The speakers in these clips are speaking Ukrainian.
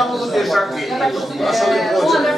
там молоді шаки. А що ви хочете?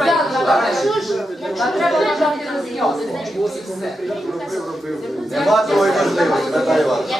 Нема такої можливості, Наталя Івановна.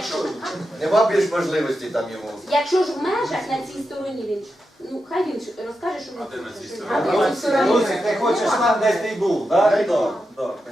Нема більш можливості там йому. якщо ж в межах на цій стороні він, ну хай він ж розкаже, що А де на цій стороні? А стороні? Ти хочеш там, де ти був, так?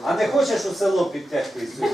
А не хочеш у село підтягти сюди?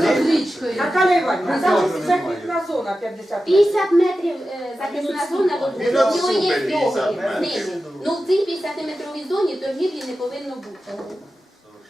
З річкою. Наталя Іванівна, це захисна зона 50 метрів. 50 метрів е, захисна зона, от Він нього є 50 договір з метрів. ними. Ну в цій 50-метровій зоні торгівлі не повинно бути.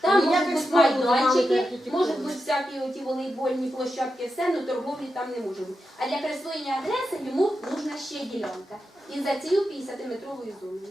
Там можуть Ніяких бути майданчики, можуть бути всякі оті волейбольні площадки, все, але торговлі там не може бути. А для присвоєння адреси йому нужна ще ділянка. І за цією 50-метровою зоною.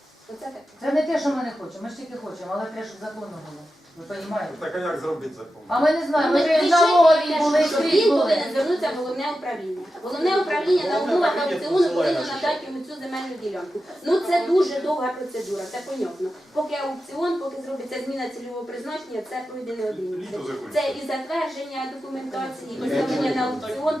Оце таке. Це не те, що ми не хочемо. Ми ж тільки хочемо, але те, щоб законно було. Ви розумієте? Так а як зробити закон? А ми не знаємо, ми ж на лові були, що скрізь він були. повинен звернутися в головне управління. Головне управління на умовах аукціону повинно надати йому цю земельну ділянку. Ну це дуже довга процедура, це понятно. Поки аукціон, поки зробиться зміна цільового призначення, це пройде не один місяць. Літо закінчиться. Це і затвердження документації, і поставлення на аукціон,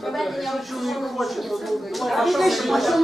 проведення аукціону.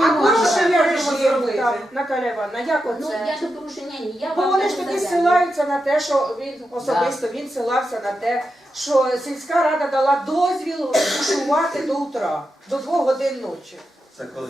А порушення режиму там, Наталя Іванівна, як Ну оце? я до порушення ні. Я Бо вам вони ж кажу тоді за землю. ссилаються на те, що він особисто він ссилався на те, що сільська рада дала дозвіл бушувати до утра, до двох годин ночі. Це коли?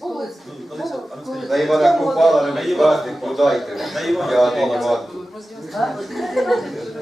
Були. Ну, коли це? А ну, скажіть. На Івана Купала не відбрати, подайте. На Івана Я Купала. Іван.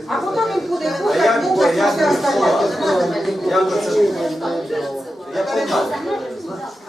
А потім він буде мукати, як все остальне. Як це? Я поняв.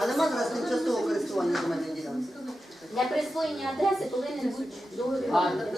А нема зараз тимчасового користування земельної? Для присвоєння адреси повинен бути договір.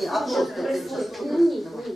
Ні, а Щоб просто присвоїти. Ну ні, ні.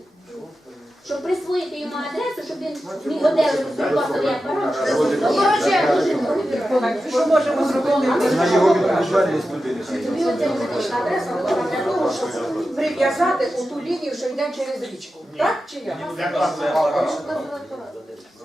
Щоб присвоїти йому адресу, щоб він міг одержати класовий апарат. Ну, коротше, дуже договір. Що можемо зробити? На його відповідальність туди. Тобі оця юридична адреса для того, щоб прив'язати у ту лінію, що йде через річку. Так чи як?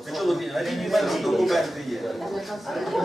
Ви чого лобінь? А лінії мене документи є.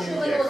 Тільки по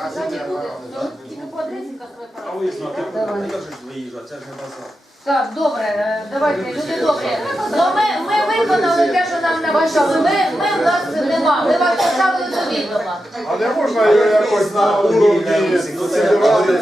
адресі класовий А ви знаєте, не кажеш виїжджати, це ж не базар. Так, добре, е, давайте, люди добрі. Ну ми, ми виконали те, що нам навчали. Ми, ми в нас нема. Ми вас поставили до відома. А не можна якось на уровні федеральної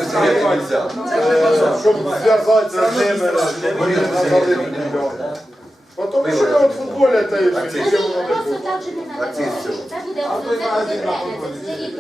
Нельзя. щоб зв'язатися з ними, вони надали мільйон. Тому що я от футболі та і все, він просто так же не надо. Це буде це це це рік.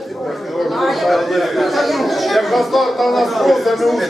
Як газда та нас просто не.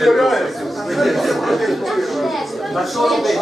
На що робити?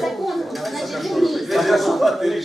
Закон, значить.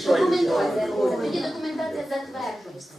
Документація. Тоді документація затверджується.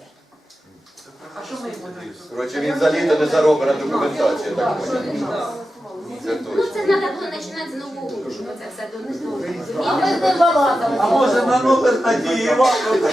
Коротше, він за літо не заробить на документацію. Я так. Це Ну точно. це треба було починати з нового року, щоб це все до А ми з балакали. А може на номер Надії Івановни?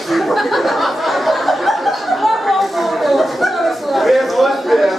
Без вольпе.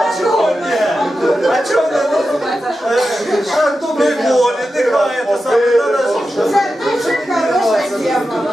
А чого не Шаг доброї волі, нехай це саме наразі. Це дуже хороша тема.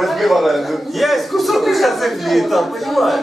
Розбивали. Є кусок ще там, розумієш?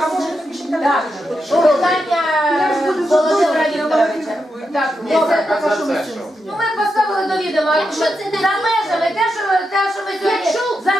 А може тобі ще Так, питання Володимира Вікторовича. Так, добре. Ну ми поставили до відома. Якщо це не- За межами, те, що, те, що ми сьогодні Якщо- за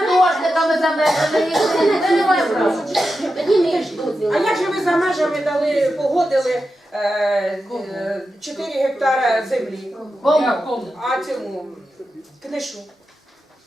за межами, їх не немає права. А як же ви за межами дали, погодили е, е, 4 гектара землі? Кому? А цьому книшу.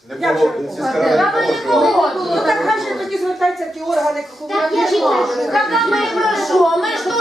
Не було, сільська рада не ми не погоджувала. погодили. Ну так хай же тоді звертаються ті органи Так, я ж і кажу. Так ми про що? Ми ж теж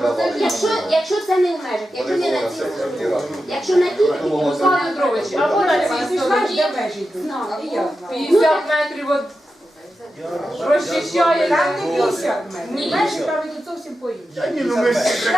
про це. Якщо, якщо це не в межах, якщо не на цій сесії стороні, якщо на тій, тоді Думала, Руслан це- Петрович, Або на цій ти знаєш, де межі йдуть? Знала. І я знаю. 50 метрів от розчищає. Там не 50 метрів. Межі там ідуть зовсім по-іншому. Ні, ну ми всі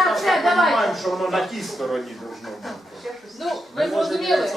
що воно на тій стороні должно бути. Ну, ви зрозуміли.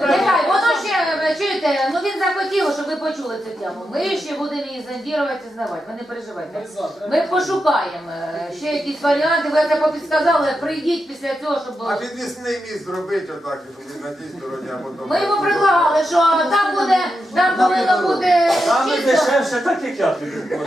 Нехай, воно ще, ви чуєте, ну він захотів, щоб ви почули цю тему. Ми ще будемо її зондірувати і знавати, ви не переживайте. Ми пошукаємо е, ще якісь варіанти, ви це попідсказали, прийдіть після цього, щоб було. А підвісний міст зробити отак, щоб він на тій стороні, а потім... Ми йому предлагали, що там буде, там повинно бути Саме чисто. дешевше, так як я тобі кажу.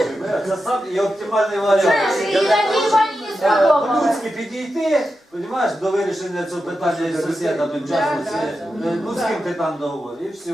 Це сам і оптимальний варіант. Знаєш, і на тій бані По-людськи підійти, розумієш, до вирішення цього питання із сусідами е, людським питань договор, і все.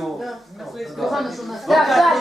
Погано, що в нас. Ну, Так, так.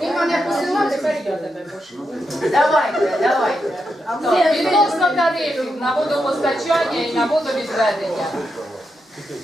Ти мене посилав, тепер я тебе пошлю. Давайте, давайте. Так, Відносно тарифів на водопостачання і на водовідведення.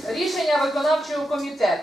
Рішення виконавчого комітету.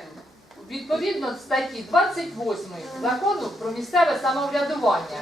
Відповідно статті 28 закону про місцеве самоврядування.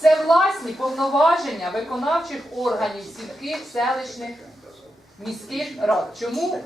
Це власні повноваження виконавчих органів сільських, селищних, міських рад. Чому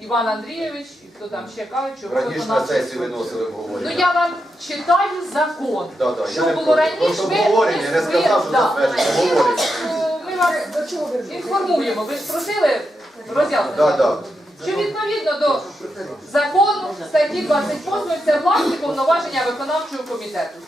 Іван Андрійович і хто там ще каже, чого Раніше на сесії виносили Ну обговорення. я вам читаю закон. Да, да, я Що не було проти. раніше, Просто ви- обговорення, не ви- сказав, що да. І обговорення. вас, Ми вас До чого ви інформуємо. Ви ж просили роз'яснення. Да, да. Що відповідно до закону статті 28 це власні повноваження виконавчого комітету.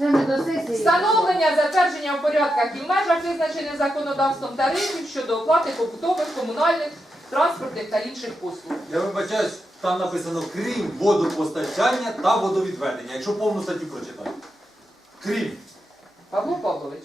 Це не до сесії. Встановлення, затвердження в порядках і в межах визначених законодавством тарифів щодо оплати побутових, комунальних, транспортних та інших послуг. Я вибачаюсь, там написано крім водопостачання та водовідведення, якщо повну статтю прочитати. Крім. Павло Павлович.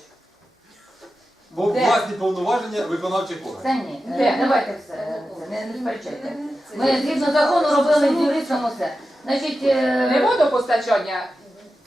Бо Де? власні повноваження виконавчих органів. Це ні. Де? Е, Давайте все. Це не, не сперечайте. Ми згідно закону робили з юристом усе. Значить, е, Не водопостачання,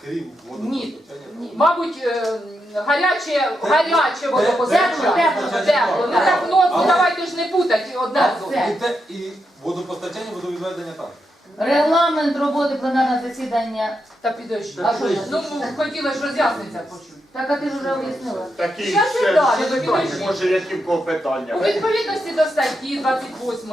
Крім водопостачання. мабуть, е, гаряче, гаряче водопостачання. тепло, Тепло. Ну так, ну давайте ж не путати одне з одним. І, те, і водопостачання, водовідведення так. регламент роботи пленарного засідання. Та підожди. А що ж? Ну, хотіла ж роз'яснення почути. Так, а ти ж вже об'яснила. Такі Щас ще, і далі, ще підожди. питання, може які в кого питання. У відповідності до статті 28,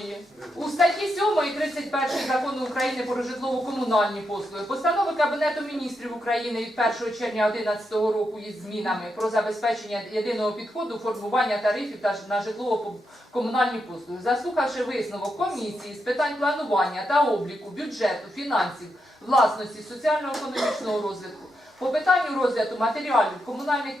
у статті 7 і 31 закону України про житлово-комунальні послуги, постанови Кабінету міністрів України від 1 червня 2011 року із змінами про забезпечення єдиного підходу формування тарифів та ж- на житлово-комунальні послуги, заслухавши висновок комісії з питань планування та обліку бюджету, фінансів, власності, соціально-економічного розвитку, по питанню розгляду матеріалів комунальних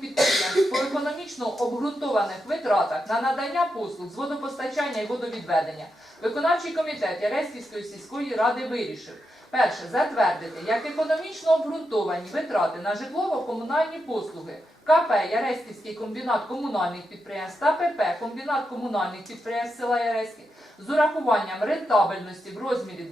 підприємств по економічно обґрунтованих витратах на надання послуг з водопостачання і водовідведення, виконавчий комітет Яреськівської сільської ради вирішив перше затвердити як економічно обґрунтовані витрати на житлово-комунальні послуги КП Яреськівський комбінат комунальних підприємств та ПП комбінат комунальних підприємств села Яреськів з урахуванням рентабельності в розмірі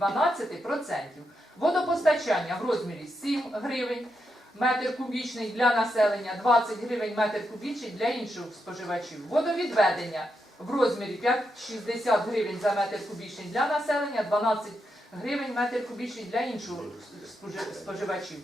12%, водопостачання в розмірі 7 гривень, метр кубічний для населення, 20 гривень метр кубічний для інших споживачів. Водовідведення в розмірі 5,60 гривень за метр кубічний для населення, 12 гривень метр кубічний для інших споживачів.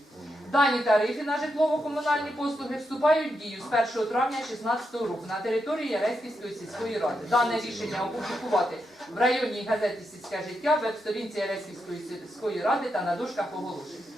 Дані тарифи на житлово-комунальні послуги вступають в дію з 1 травня 2016 року на території Яреськівської сільської ради. Дане рішення опублікувати в районній газеті Сільське життя, веб-сторінці Яреськівської сільської ради та на дошках оголошень.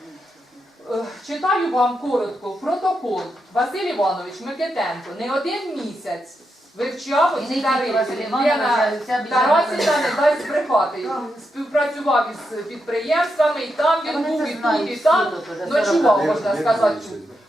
Е, Читаю вам коротко протокол. Василь Іванович Микитенко не один місяць вивчав І оці тарифи. Василь Іванович, Лена а й вся бізнес- Тарасівна не дасть збрехати. Співпрацював із підприємствами, і там він був, і тут, і там. Ночував, можна сказати,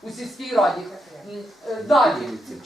у сільській раді. Е, Далі,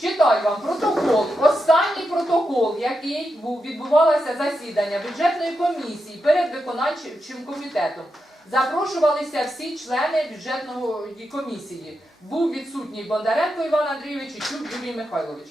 читаю вам протокол. Останній протокол, який був, відбувалося засідання бюджетної комісії перед виконавчим комітетом. Запрошувалися всі члени бюджетної комісії. Був відсутній Бондаренко Іван Андрійович і Чуб Юрій Михайлович.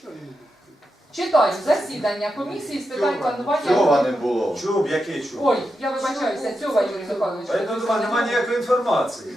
Читаю засідання комісії з питань планування. Цього не було. Чуб, який чуб? Ой, я вибачаюся, цього Юрій Михайлович. А я немає немає ніякої інформації.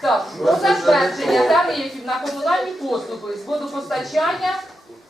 Так, про затвердження тарифів на комунальні послуги з водопостачання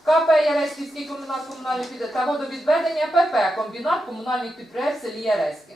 КП Яреськівський комунат комунальний підприємств та водовідведення ПП комбінат комунальних підприємств селі Яреське.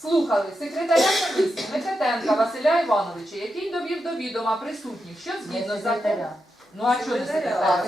Слухали секретаря комісії Микитенка Василя Івановича, який довів до відома присутніх, що згідно з законом. секретаря. Ну а чого не секретаря?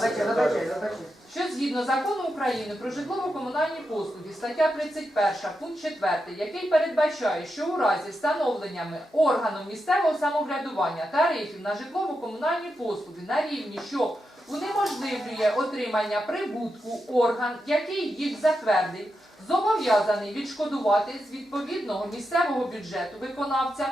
Секретаря. Що згідно закону України про житлово-комунальні послуги, стаття 31, пункт 4, який передбачає, що у разі встановленнями органом місцевого самоврядування тарифів на житлово-комунальні послуги на рівні, що унеможливлює отримання прибутку орган, який їх затвердив, зобов'язаний відшкодувати з відповідного місцевого бюджету виконавцям,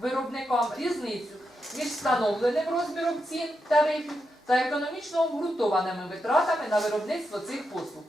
виробникам різницю між встановленим розміром цін тарифів та економічно обґрунтованими витратами на виробництво цих послуг.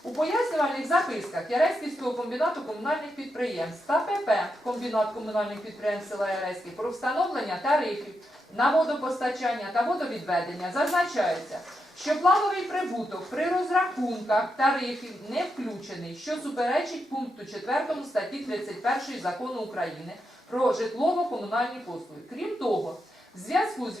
У пояснювальних записках Яреськівського комбінату комунальних підприємств та ПП комбінат комунальних підприємств села Яреське про встановлення тарифів на водопостачання та водовідведення зазначається, що плановий прибуток при розрахунках тарифів не включений, що суперечить пункту 4 статті 31 закону України про житлово-комунальні послуги. Крім того, в зв'язку з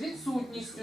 відсутністю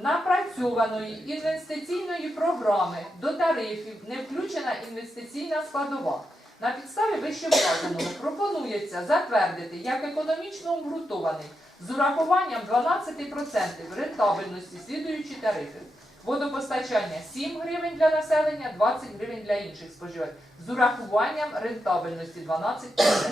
напрацьованої інвестиційної програми до тарифів не включена інвестиційна складова. На підставі вищевказаного пропонується затвердити як економічно обґрунтований з урахуванням 12% рентабельності слідуючі тарифи. Водопостачання 7 гривень для населення, 20 гривень для інших споживачів. З урахуванням рентабельності 12%.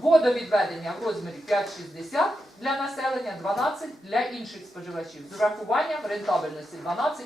Водовідведення в розмірі 5,60 для населення, 12 для інших споживачів. З урахуванням рентабельності 12%.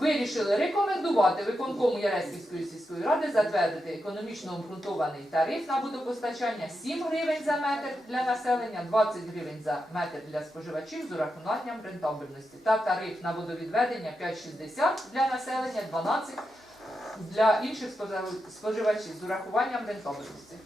Вирішили рекомендувати виконкому Яреськівської сільської ради затвердити економічно обґрунтований тариф на водопостачання 7 гривень за метр для населення, 20 гривень за метр для споживачів з урахуванням рентабельності та тариф на водовідведення 5,60 для населення, 12 для інших споживачів з урахуванням рентабельності.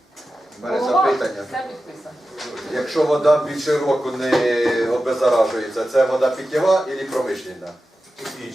У мене Голова, запитання. Все підписано. Якщо вода більше року не обеззаражується, це вода питєва і промишлена?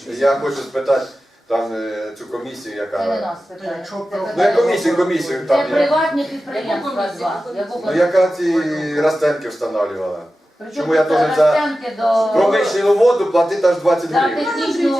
Я хочу спитати там е, цю комісію, Це не яка. нас питає. Ну, я комісію, комісію Це там. є. приватні підприємства. Яку Ну яка ці розценки встановлювала? Чому я теж за розценки до промишлену воду платити аж 20 за гривень? технічну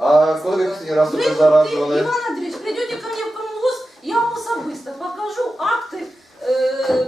А коли ви останній раз обеззаражували? Иван Андреевич, придете ко мне в коммунгос, я вам особисто покажу акти е,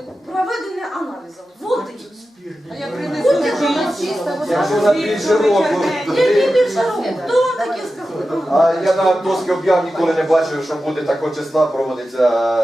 проведення аналізів. Води. Якщо на більше року. Які більше року? Хто вам таке сказав? А я на доски об'яв ніколи не бачив, що буде такого числа проводиться.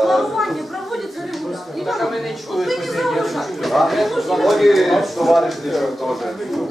Планування проводиться регулярно. Іван Андреевич, не заважайте. А товариш теж.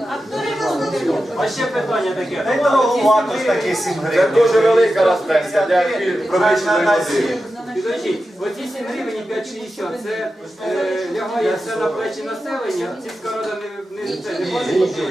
А хто регулює? А ще питання таке. Та й дороговато ж такі 7 Це дуже велика розценка для промишленої води. Підождіть, оці 7 гривень і 5,60, це е, лягає все на плечі населення, сільська рада не, платить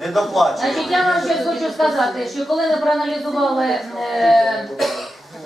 Не доплачує. Значить, я вам ще хочу сказати, що коли ми проаналізували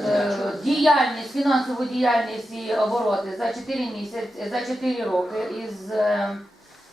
е, е, діяльність, фінансову діяльність і обороти за 4 місяці, за 4 роки із е,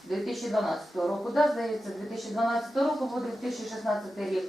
2012 року, да, здається, 2012 року по 2016 рік.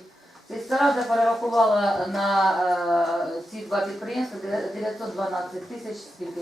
Сільська рада перерахувала на е, ці два підприємства 912 тисяч скільки.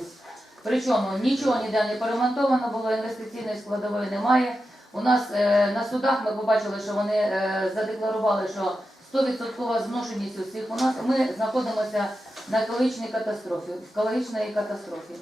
Причому нічого ніде не поремонтовано було, інвестиційної складової немає. У нас е, на судах ми побачили, що вони е, задекларували, що 100% зношеність усіх у нас. Ми знаходимося на екологічній катастрофі, в екологічній катастрофі.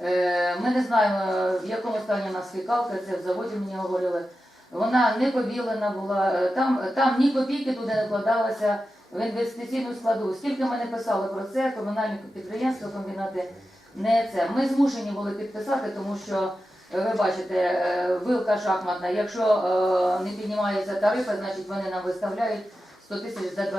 Е, ми не знаємо, в якому стані нас фікалка, це в заводі мені говорили. Вона не побілена була, е, там, там ні копійки туди не вкладалося в інвестиційну складову. Скільки ми не писали про це, комунальні підприємства, комбінати, не це. Ми змушені були підписати, тому що е, ви бачите, вилка шахматна. Якщо не піднімаються тарифи, значить вони нам виставляють 100 тисяч за два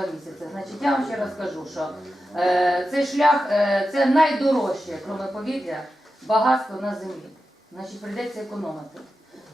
місяці. Значить, я вам ще раз кажу, що е, цей шлях е, це найдорожче, крім повітря, багатство на землі. Значить, прийдеться економити.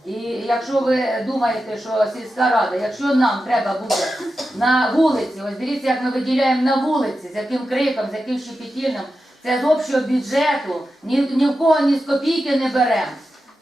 І якщо ви думаєте, що сільська рада, якщо нам треба буде на вулиці, ось дивіться, як ми виділяємо на вулиці, з яким криком, з яким щепетільним, це з общого бюджету, ні, ні в кого ні з копійки не беремо.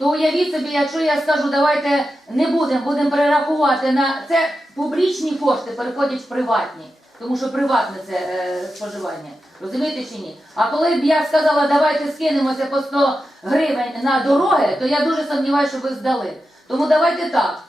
То уявіть собі, якщо я скажу, давайте не будемо, будемо перерахувати на це публічні кошти переходять в приватні, тому що приватне це е, споживання. Розумієте чи ні? А коли б я сказала, давайте скинемося по 100 гривень на дороги, то я дуже сумніваюся, що ви здали. Тому давайте так.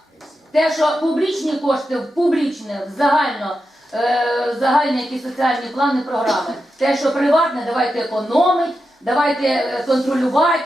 Те, що публічні кошти публічне, в загально, е, загальні якісь соціальні плани, програми. Те, що приватне, давайте економити, давайте е, контролювати, ко-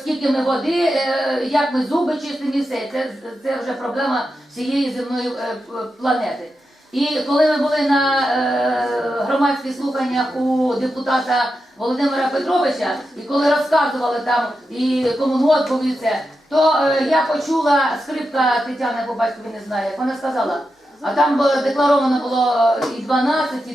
скільки ми води, е, як ми зуби чистимо і все. Це, це вже проблема всієї земної е, планети. І коли ми були на е, громадських слуханнях у депутата Володимира Петровича, і коли розказували там і комунгос був і це, то я почула скрипка Тетяна по батькові не знає, як вона сказала. А там було декларовано було і 12, і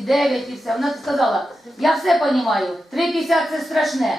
9, і все. Вона сказала, я все розумію, 3,50 це страшне.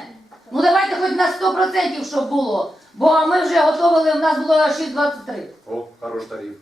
Ну давайте хоч на 100% щоб було. Бо ми вже готували, у нас було 6,23. О, хорош тариф.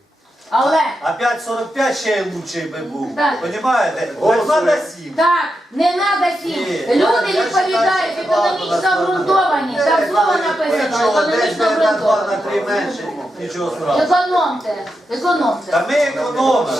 Але А 5,45 ще лучше би був. Так. Понімаєте? Голосуємо. Надо 7. Так, не треба сім. Ні, Люди я відповідають, економічно багато обґрунтовані. Там слово написано, Чого? Десь економічно на 2 на 3 менше. Нічого страшного. Економте, економте. Та ми економимо.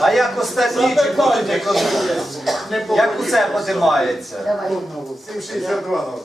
А як остальні чи будуть економити? Як усе подимається? Давай. 7,62 надо.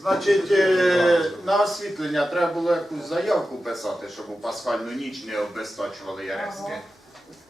Значить, е, на освітлення треба було якусь заявку писати, щоб у пасхальну ніч не обезтачували Яремське.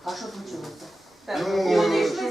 А що случилося? Ну,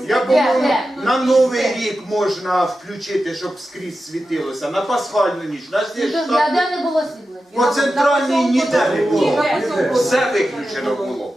я по-моєму, на Новий рік можна включити, щоб скрізь світилося, на пасхальну ніч. На Ну, де не було світлення? по центральній ніде не було. Все виключено було.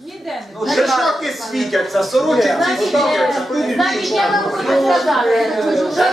Ніде не Ну, Шишаки світяться, сорочки Значить, світяться. значить, я вам хочу сказати, що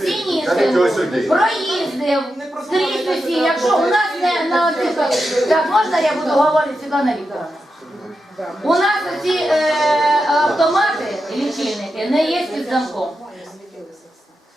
Синіцин, Синіцин проїздив скрізь усі, якщо у нас не на оцих, так можна я буду говорити, Світлана Вікторовна? У нас ці е, автомати, лічильники, не є під замком.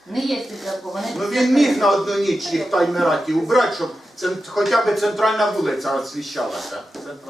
Не є під замком. Вони Ну він міг на одну ніч їх таймераті убрати, щоб цен- хоча б центральна вулиця освіщалася.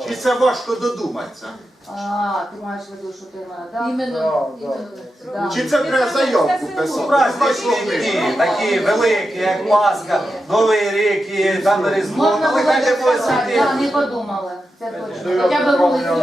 Чи це важко додуматися? А, ти маєш в виду, що ти мене, так? Іменно, іменно. Чи це треба заявку писати? Праздничні дні, такі великі, як Пасха, Новий рік і там Різдво. Можна Ну, було нехай не буде сказати, світити. да, не подумали. Це точно. Хоча б вулицю.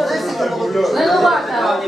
Винувата.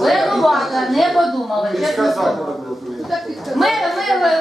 Винувата, не подумали. чесно слово. Ми,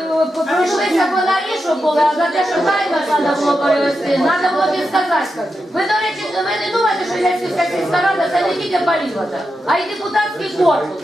ми пройшлися по нарішу були, а за те, що таймер треба було перевести, треба було підсказати. Ви, до речі, ви не думаєте, що Лясівська сільська рада це не тільки палівата, а й депутатський корпус.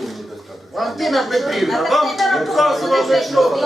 Антина Петрівна, вам вказували, що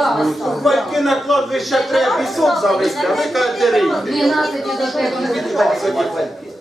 батьки на кладбище треба пісок завести, а ви кажете рейки. 12 до 5.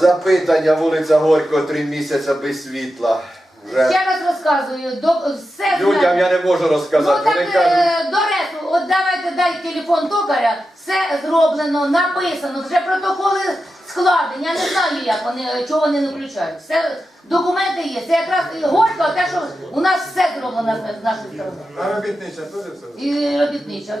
Запитання, вулиця Горького, три місяці без світла. Вже Ще раз розказую, до, все людям я не можу Ну розказати. так Вони кажуть, е, до ресту, от давайте дай телефон токаря, все зроблено, написано, вже протоколи складені. Я не знаю, як вони, е, чого вони не включають. Все, документи є. Це якраз і горько, те, що у нас все зроблено з нашої сторони. А робітнича теж все? І робітнича.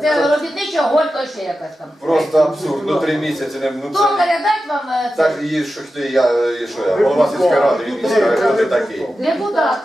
Це робітнича, горько ще якась там. просто абсурд, ну три місяці не ну, це. Токаря дать вам е, це? Так, і що хто я, і що я, голова сільської ради, він міська, хто ти такий? Депутат.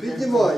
Піднімай.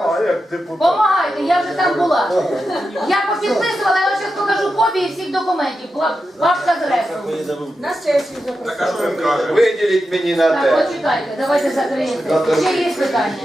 А як депутат? Помагайте, я вже там була. Я попідписувала, я вам зараз покажу копії всіх документів. Була папка з рестом. На сесію запросили. Виділіть мені на Так, те. почекайте, давайте закриємо. Ще є питання.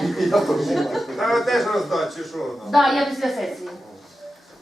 Та теж роздать, чи що? нам? Так, я після сесії.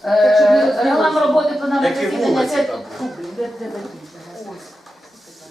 Е, Регламент роботи пленарного Які засідання. вулиці Це там? Де-?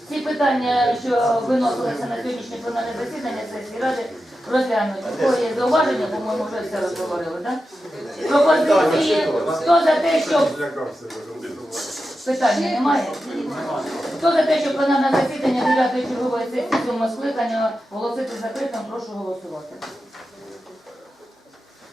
Ці питання, що виносилися на сьогоднішнє пленарне засідання сесії ради, розглянуті. У кого є зауваження, по-моєму, вже все розговорили, так? Пропозиції, хто за те, щоб Питання немає? Хто за те, що пленарне засідання 9 чергової сесії 7 скликання оголосити закритим, прошу голосувати.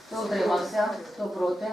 Хто утримався, хто проти?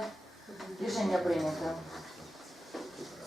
Рішення прийнято.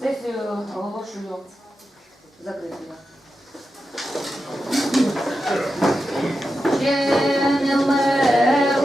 Сесію оголошую закритою. Не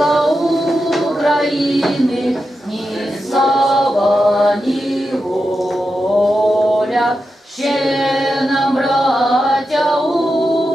України ні слава, ні воля. Ще нам, браття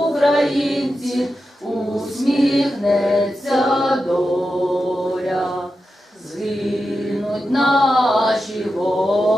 українці, усміхнеться доля. Згинуть наші вороженьки,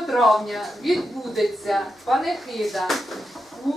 травня відбудеться панихида у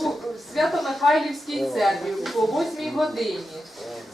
Свято-Михайлівській церкві о 8 годині.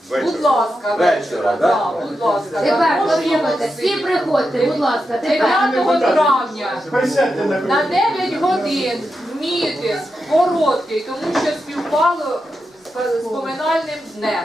Будь ласка, Вечора, да? Будь ласка. Тепер запрошуємо всі приходьте, будь ласка, тепер. 9 травня на на 9 годин мітинг короткий, тому що співпало з з поминальним днем.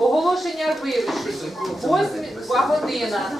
Оголошення вивішені. 8 година.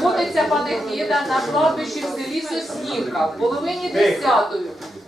Проводиться панихида на кладбищі в селі Соснівка. В половині 10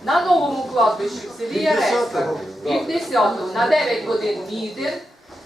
На новому кладбищі в селі Яреська, пів десятого, на 9 годин мітинг,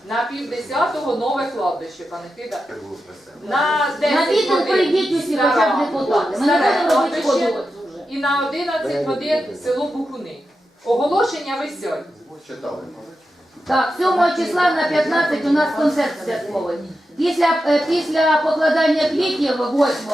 на пів десятого нове кладбище, пане Кида. На 10 На мітинг годин прийдіть усі, хоча б депутати. Ми старе не будемо робити кладбище. ходовиць. І на 11 годин село Бухуни. Оголошення висять. Читали. Так, 7 числа на 15 у нас концерт святковий. Після, е, після покладання квітів 8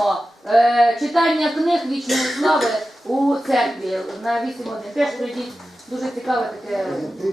е, читання книг вічної слави у церкві на 8 годин. Теж прийдіть. Дуже цікаве таке.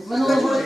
Минулого року.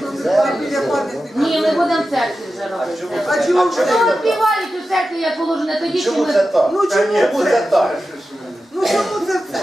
Ні, ми будемо в церкві вже робити. А чому Ну, це? співають у церкві, як положено, тоді що Чому ми... це так? Ну чому це так? Ну чому це це?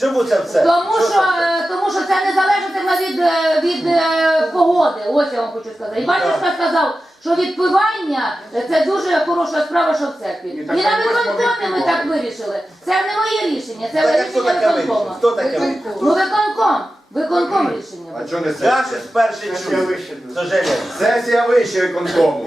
Чому це все? Тому що, е, тому що це не залежатиме від, е, від е, погоди. Ось я вам хочу сказати. І батюшка сказав, що відпивання е, це дуже хороша справа, що в церкві. І так на восьмо виконкомі ми так вирішили. Це не моє рішення, це Так, а хто рішення таке вирішив? виконкома. Хто таке вирішив? Ну виконком. Виконком рішення. А чого не Я сесія? щось перший чую. Сожалію. Сесія вище виконкому.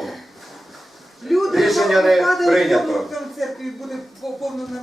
Люди Рішення не прийнято. в тому церкві буде повно на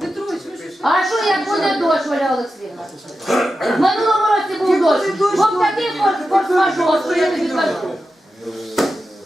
А що як буде дощ, Оля Олексіївна? В минулому році був дощ. Був такий фор- форс-мажор, що я тобі кажу.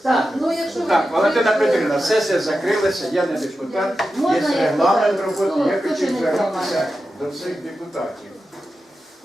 Так, ну якщо ви- Так, Валентина Петрівна, сесія закрилася, я не депутат, Можна є я регламент роботи, я Хто- хто хотів не звернутися до всіх депутатів.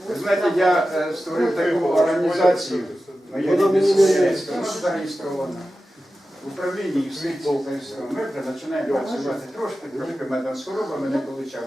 Ви знаєте, я е, створив таку організацію, моя Європейська, вона зареєстрована. Управлінні і в світ Полтавського ми вже починаємо працювати трошки, трошки в мене з хворобами не вийшло,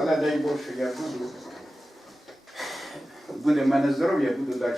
але дай Бог, що я буду. Буде в мене здоров'я, я буду далі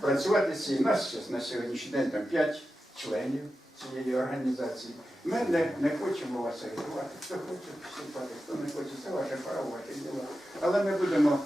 працювати з цією. У нас зараз на сьогоднішній день там 5 членів цієї організації. Ми не, не хочемо вас агітувати. Хто хоче вступати, хто не хоче, це ваше право, ваше діло. Але ми будемо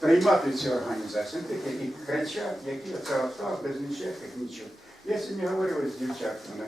приймати цю організацію, тих, які кричать, які оце авто, без ніяких нічого. Я сьогодні говорив з дівчатами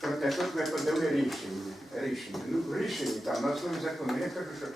про те, що ми подали рішення. рішення. Ну, рішення там на основі закону. Я кажу, що